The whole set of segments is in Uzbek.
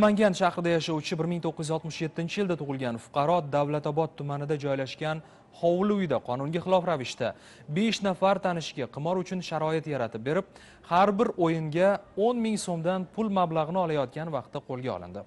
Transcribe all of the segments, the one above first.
Namangan shahrida yashovchi 1967 yilda tug'ilgan fuqaro Davlatobod tumanida joylashgan hovli uyda qonunga xilof ravishda 5 nafar tanishiga qimor uchun sharoit yaratib berib, har bir o'yinga 10 ming so'mdan pul mablag'ini olayotgan vaqtda qo'lga olindi.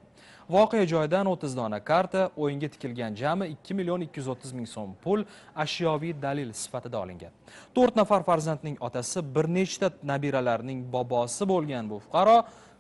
Voqea joyidan 30 dona karta, o'yinga tikilgan jami 2 million 230 ming so'm pul ashyoviy dalil sifatida olingan. 4 nafar farzandning otasi, bir nechta nabiralarning bobosi bo'lgan bu fuqaro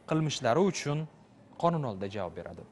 qilmishlari uchun qonun oldida javob beradi.